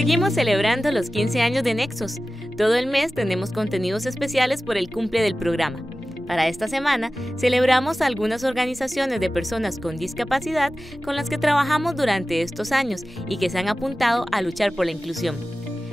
Seguimos celebrando los 15 años de Nexos. Todo el mes tenemos contenidos especiales por el cumple del programa. Para esta semana celebramos algunas organizaciones de personas con discapacidad con las que trabajamos durante estos años y que se han apuntado a luchar por la inclusión.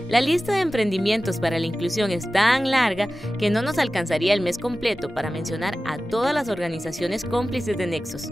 La lista de emprendimientos para la inclusión es tan larga que no nos alcanzaría el mes completo para mencionar a todas las organizaciones cómplices de Nexos.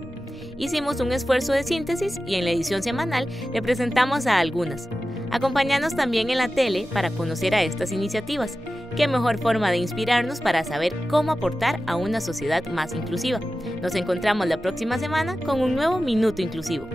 Hicimos un esfuerzo de síntesis y en la edición semanal le presentamos a algunas. Acompáñanos también en la tele para conocer a estas iniciativas. Qué mejor forma de inspirarnos para saber cómo aportar a una sociedad más inclusiva. Nos encontramos la próxima semana con un nuevo Minuto Inclusivo.